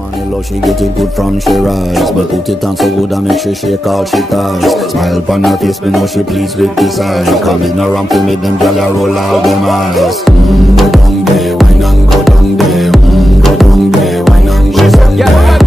Money love, she get it good from she rise. But put it on so good I make she shake all she ties. Smile upon her face, me know she pleased with this eye Come ignorant to me, them a roll out them eyes. Mm, Go down there, wine and go down there. Mm, Go down there, wine and go down there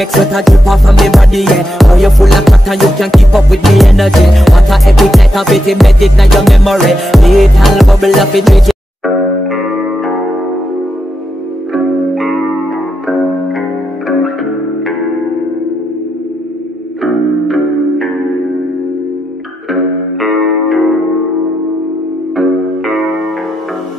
make sweat a drip off from me body, yeah. How you full of crack and you can keep up with me energy. What a epic night of it embedded in your memory. Little bubble of it